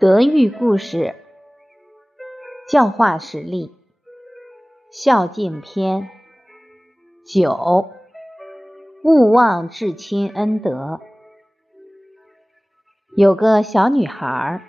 德育故事，教化实例，孝敬篇九，勿忘至亲恩德。有个小女孩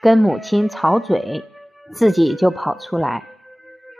跟母亲吵嘴，自己就跑出来，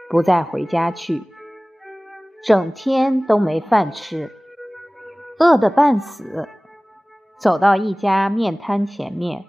不再回家去，整天都没饭吃，饿得半死，走到一家面摊前面。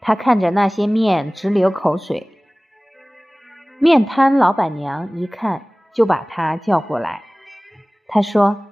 他看着那些面直流口水，面摊老板娘一看就把他叫过来。他说：“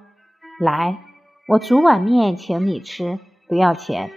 来，我煮碗面请你吃，不要钱。”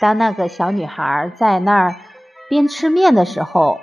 当那个小女孩在那儿边吃面的时候，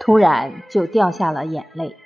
突然就掉下了眼泪。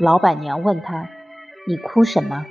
老板娘问他：“你哭什么？”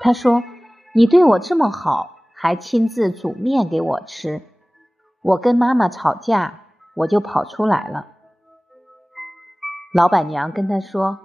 他说：“你对我这么好。”还亲自煮面给我吃，我跟妈妈吵架，我就跑出来了。老板娘跟他说：“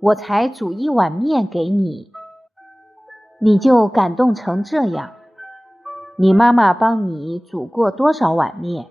我才煮一碗面给你，你就感动成这样？你妈妈帮你煮过多少碗面，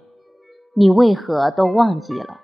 你为何都忘记了？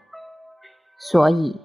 所以，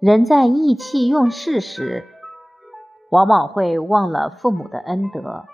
人在意气用事时，往往会忘了父母的恩德。”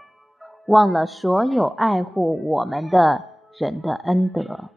忘了所有爱护我们的人的恩德。